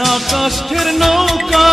ঘেন্না কাষ্ঠের নৌকা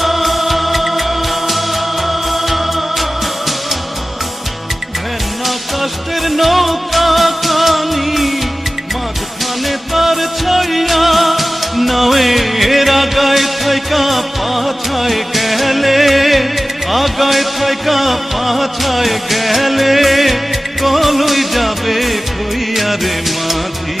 রে মাঝি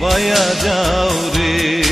বাইয়া যাও রে।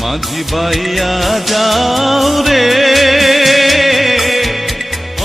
মাঝি বাইয়া যাও রে।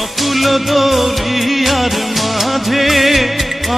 অকুল আর মাঝে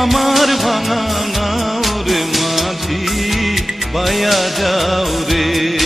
আমার ভাঙা নাও রে মাঝি বাইয়া যাও রে।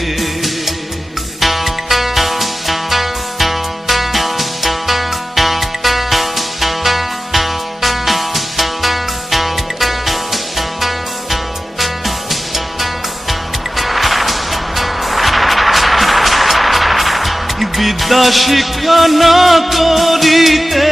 বিদ্যা শিক্ষা না করিতে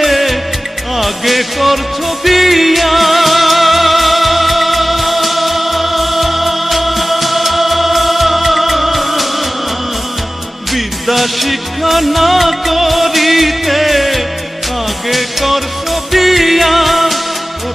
আগে করছ বিয়া বিদ্যা শিক্ষা না করিতে আগে করছ বিয়া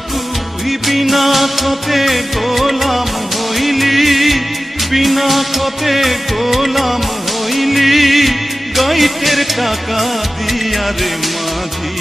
তুই বিনা খতে গোলাম হইলি, বিনা খতে গোলাম গাইতের টাকা দিয়া রে মাঝি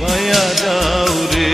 বাইয়া যাও রে।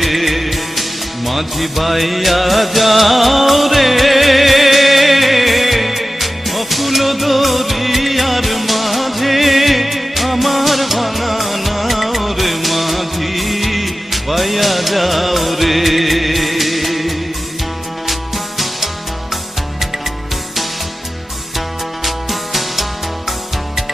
মাঝি বাইয়া যাও রে।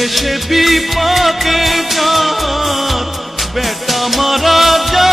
বিদেশে বিপাকে যার বেটা মারা যা।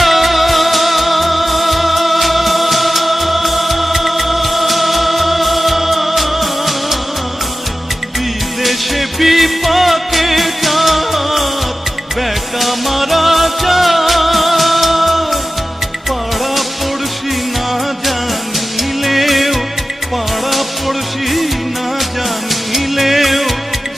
বিদেশে বিপাকে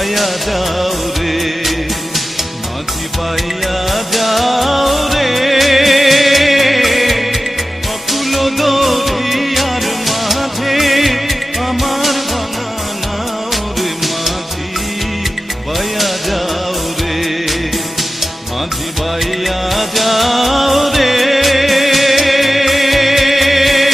Havaya dağılır